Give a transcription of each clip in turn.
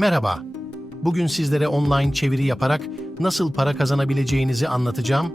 Merhaba. Bugün sizlere online çeviri yaparak nasıl para kazanabileceğinizi anlatacağım.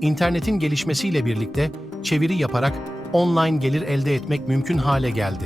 İnternetin gelişmesiyle birlikte çeviri yaparak online gelir elde etmek mümkün hale geldi.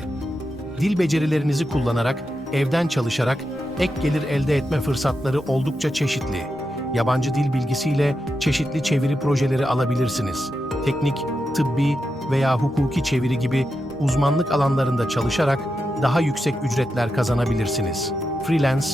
Dil becerilerinizi kullanarak, evden çalışarak ek gelir elde etme fırsatları oldukça çeşitli. Yabancı dil bilgisiyle çeşitli çeviri projeleri alabilirsiniz. Teknik, tıbbi veya hukuki çeviri gibi uzmanlık alanlarında çalışarak daha yüksek ücretler kazanabilirsiniz. Freelance,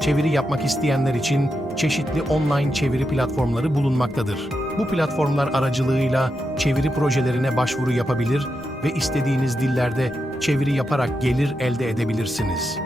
çeviri yapmak isteyenler için çeşitli online çeviri platformları bulunmaktadır. Bu platformlar aracılığıyla çeviri projelerine başvuru yapabilir ve istediğiniz dillerde çeviri yaparak gelir elde edebilirsiniz.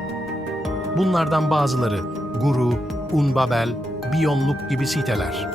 Bunlardan bazıları Guru, Unbabel, Biyonluk gibi siteler.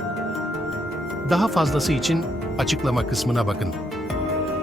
Daha fazlası için açıklama kısmına bakın.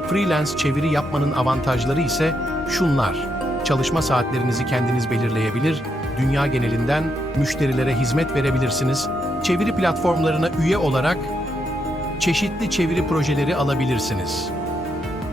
Freelance çeviri yapmanın avantajları ise şunlar. Çalışma saatlerinizi kendiniz belirleyebilir, dünya genelinden müşterilere hizmet verebilirsiniz. Çeviri platformlarına üye olarak çeşitli çeviri projeleri alabilirsiniz.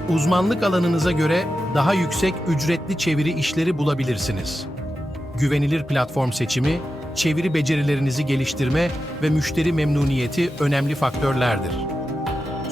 Uzmanlık alanınıza göre daha yüksek ücretli çeviri işleri bulabilirsiniz. Güvenilir platform seçimi, çeviri becerilerinizi geliştirme ve müşteri memnuniyeti önemli faktörlerdir.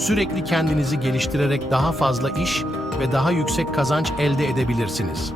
Sürekli kendinizi geliştirerek daha fazla iş ve daha yüksek kazanç elde edebilirsiniz.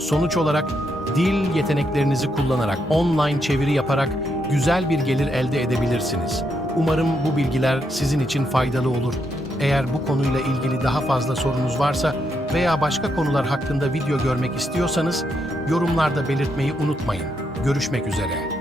Sonuç olarak dil yeteneklerinizi kullanarak online çeviri yaparak güzel bir gelir elde edebilirsiniz. Umarım bu bilgiler sizin için faydalı olur. Eğer bu konuyla ilgili daha fazla sorunuz varsa veya başka konular hakkında video görmek istiyorsanız yorumlarda belirtmeyi unutmayın. Görüşmek üzere.